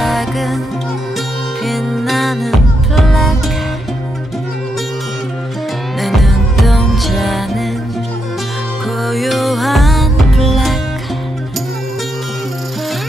작은 빛나는 블랙. 내 눈동자는 고요한 블랙.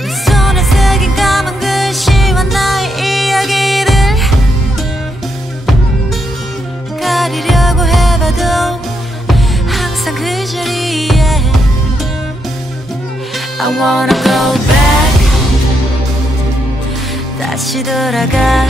내 손에 새긴 까만 글씨와 나의 이야기를 가리려고 해봐도 항상 그 자리에 I wanna go back. 다시 돌아가.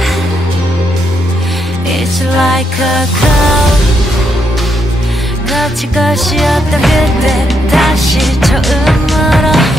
It's like a cloud. 거칠 것이 없던 그때 다시 처음으로.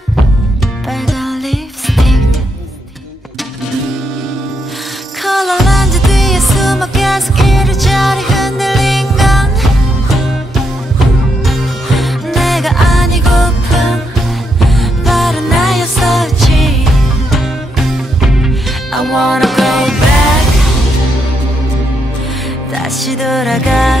돌아가.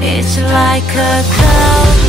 It's like a cloud.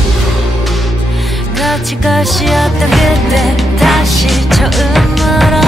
거칠 것이 없던 그때 다시 처음으로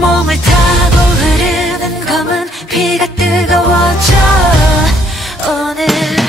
몸을 타고 흐르는 검은 피가 뜨거워져. 오늘